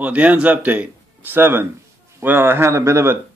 Well, Dan's update seven. Well, I had a bit of a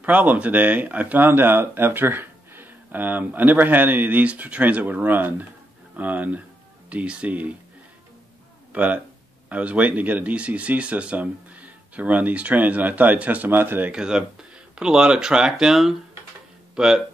problem today. I found out after um, I never had any of these trains that would run on DC, but I was waiting to get a DCC system to run these trains, and I thought I'd test them out today because I've put a lot of track down, but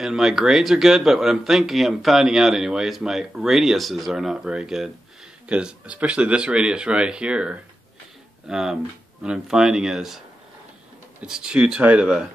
and my grades are good. But what I'm thinking, I'm finding out anyway, is my radiuses are not very good because especially this radius right here um, what I'm finding is it's too tight of a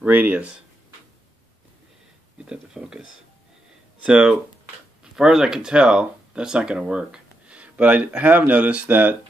radius. Get that to focus. So, as far as I can tell, that's not going to work. But I have noticed that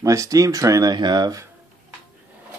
my steam train I have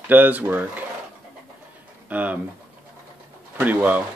does work um, pretty well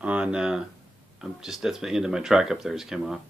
on uh, I'm just that's the end of my track up there just came off.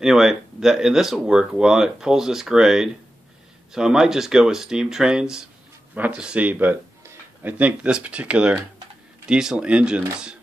Anyway, that and this will work well. It pulls this grade, so I might just go with steam trains. We'll have to see, but I think this particular diesel engines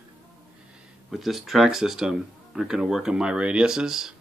with this track system aren't going to work on my radiuses.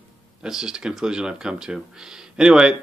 That's just a conclusion I've come to. Anyway,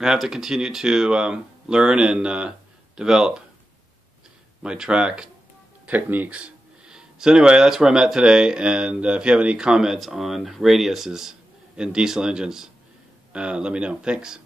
I have to continue to um, learn and uh, develop my track techniques. So anyway, that's where I'm at today, and uh, if you have any comments on radiuses in diesel engines, uh, let me know. Thanks.